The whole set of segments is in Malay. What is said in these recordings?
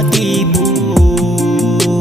cuma tipu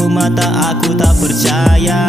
Mata aku tak percaya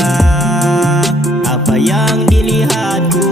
Apa yang dilihatku.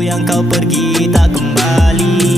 Yang kau pergi tak kembali.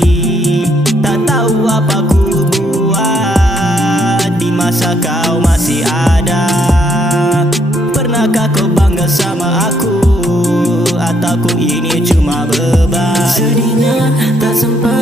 Tak tahu apa ku buat. Di masa kau masih ada Pernahkah kau bangga sama aku? Atau ku ini cuma beban Sedihnya tak sempat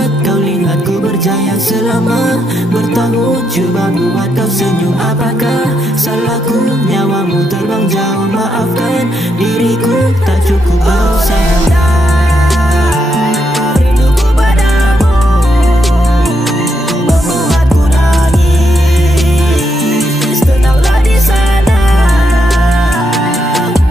ku berjaya selama bertahun. Cuba buat kau senyum apakah salahku? Nyawamu terbang jauh maafkan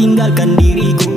tinggalkan diriku.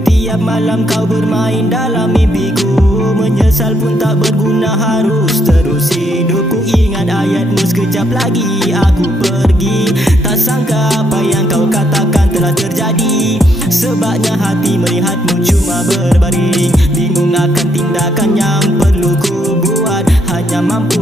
Tiap malam kau bermain dalam mimpiku. Menyesal pun tak berguna harus terus hidupku. Ingat ayatmu sekejap lagi aku pergi. Tak sangka apa yang kau katakan telah terjadi. Sebabnya hati melihatmu cuma berbaring. Bingung akan tindakan yang perlu ku buat. Hanya mampu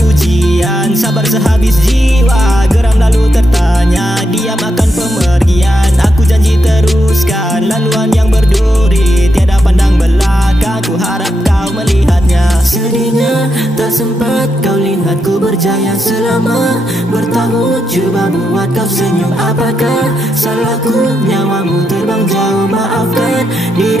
Cuba buat kau senyum. Apakah salahku? Nyawamu terbang jauh. Maafkan berusaha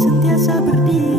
Sentiasa berdiri.